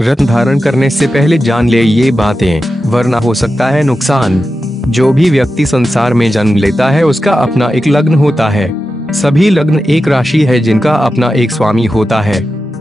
रत्न धारण करने से पहले जान ले ये बातें, वरना हो सकता है नुकसान। जो भी व्यक्ति संसार में जन्म लेता है, उसका अपना एक लग्न होता है। सभी लग्न एक राशि है जिनका अपना एक स्वामी होता है।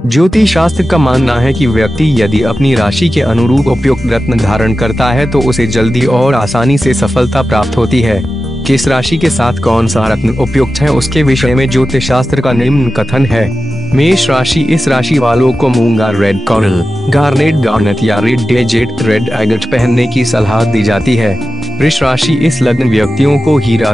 ज्योतिष शास्त्र का मानना है कि व्यक्ति यदि अपनी राशि के अनुरूप उपयुक्त रत्न धारण करता है तो उसे जल्दी और आसानी से सफलता प्राप्त होती है। किस राशि के साथ कौन सा रत्न उपयुक्त है, उसके विषय में ज्योतिष शास्त्र का निम्न कथन है। मेष राशि इस राशि वालों को मूँगा रेड कॉर्नल गार्नेट गार्नेट या रेड डेजेट रेड एगट पहनने की सलाह दी जाती है। वृष राशि इस लग्न व्यक्तियों को हीरा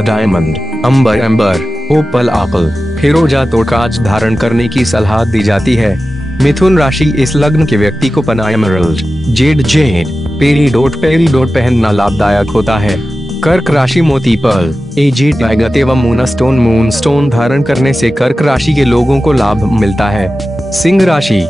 diamond amber amber opal opal फिरोजा तोड़काज धारण करने की सलाह दी जाती है। मिथुन राशि इस लग्न के व्यक्ति को पना emerald jade jade peridot peridot पहनना लाभदायक होता है। कर्क राशि मोती पर्ल एजे टाइगत एवं मूना स्टोन मून स्टोन धारण करने से कर्क राशि के लोगों को लाभ मिलता है। सिंह राशि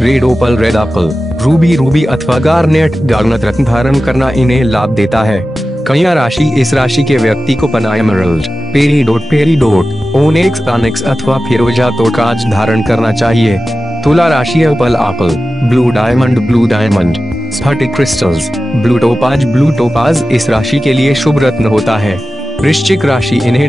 red opal red apple ruby ruby अथवा गार्नेट गार्नत रत्न धारण करना इन्हें लाभ देता है। कन्या राशि, इस राशि के व्यक्ति को पना एमरल्ड पेरीडोट पेरीडोट ओनेक्स तानेक्स अथवा फिरोजा तोकाज धारण करना चाहिए। तुला राशि opal opal blue diamond blue diamond स्फटिक crystals blue topaz blue topaz इस राशि के लिए शुभ रत्न होता है। वृश्चिक राशि, इन्हें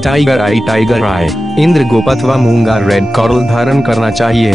टाइगर आई टाइगर आय इंद्र गोप अथवा मूँगा रेड कॉरल धारण करना चाहिए।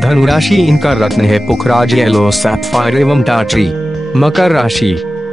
धनु राशि इनका रत्न है पुखराज येलो सैफायर एवं टाटरी मकर राशि,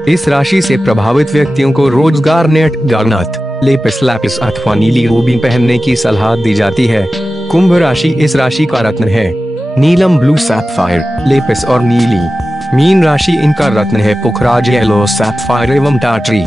इस राशि से प्रभावित व्यक्तियों को रोज़गार नेट गार्नत लेपिस लैपिस अथवा नीली रोबी पहनने की सलाह दी जाती है। कुंभ राशि, इस राशि का रत्न है। नीलम ब्लू सैपफायर लेपिस और नीली मीन राशि इनका रत्न है पुखराज येलो सैपफायर एवं टाटरी